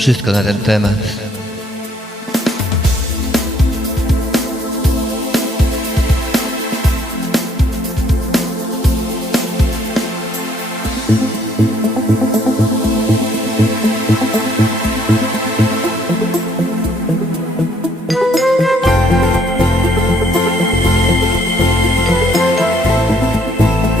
Wszystko na ten temat.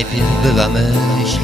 Najpierw bywa myśl,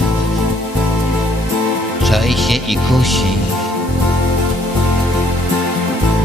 czai się i kusi,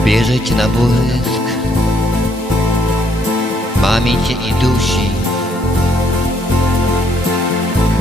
bierze cię na błysk, mami cię i dusi.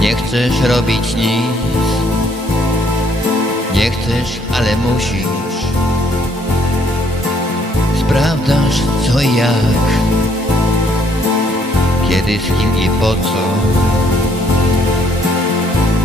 Nie chcesz robić nic, nie chcesz, ale musisz. Sprawdzasz co i jak kiedy, z kim i po co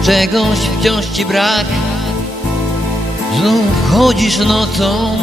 Czegoś wciąż ci brak. Znów chodzisz nocą.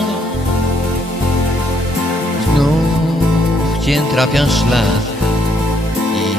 Znów cię trafia szlak I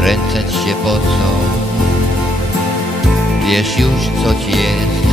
ręce ci się pocą. Wiesz już co ci jest.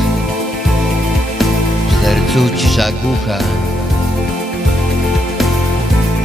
W sercu cisza głucha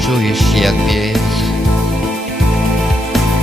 Czujesz się jak pies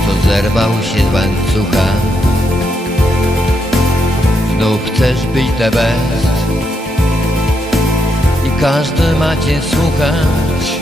co zerwał się z łańcucha Znów chcesz być the best. I każdy ma cię słuchać.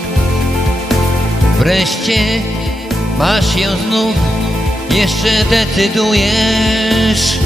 Wreszcie masz ją znów. Jeszcze decydujesz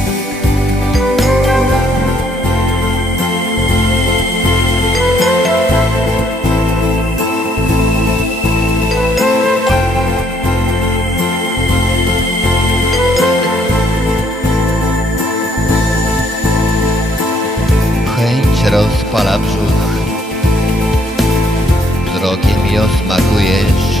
Wzrokiem ją smakujesz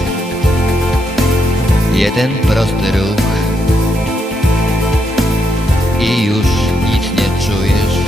Jeden prosty ruch I już nic nie czujesz.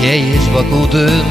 Siejesz wokół dym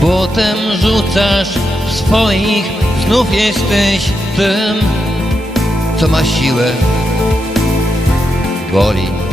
Potem rzucasz w swoich Znów jesteś tym Co ma siłę Boli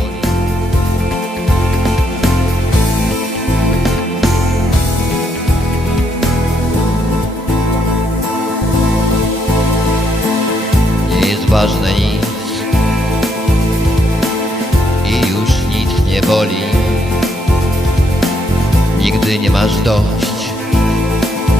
dość,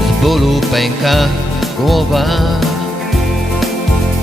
z bólu pęka głowa,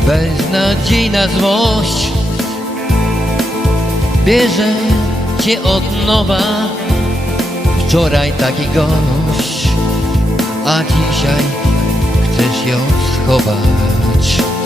beznadziejna złość bierze cię od nowa. Wczoraj taki gość, a dzisiaj chcesz ją schować.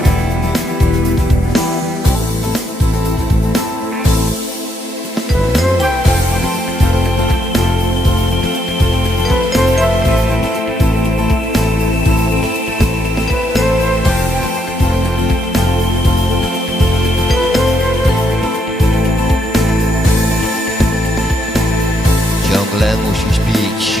Musisz pić.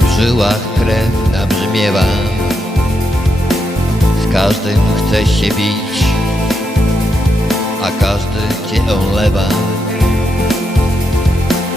W żyłach krew nabrzmiewa. Z każdym chcesz się bić A każdy cię olewa.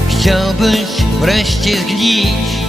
Chciałbyś wreszcie zgnić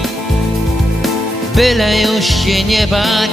Byle już się nie bać.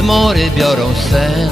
Zmory biorą sen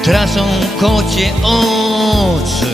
Straszą kocie oczy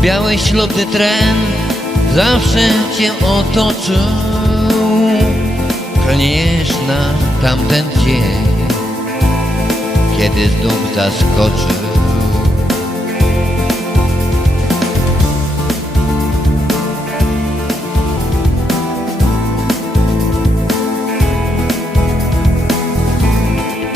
Biały ślubny tren zawsze cię otoczył. Klniesz na tamten dzień Kiedy znów zaskoczył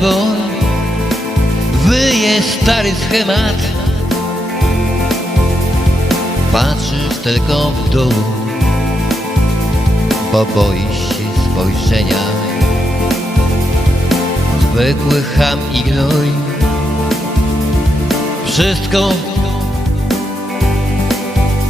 ból Wyje stary schemat. Patrzysz tylko w dół. Bo boisz się spojrzenia. Zwykły ham i gnój Wszystko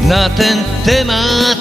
na ten temat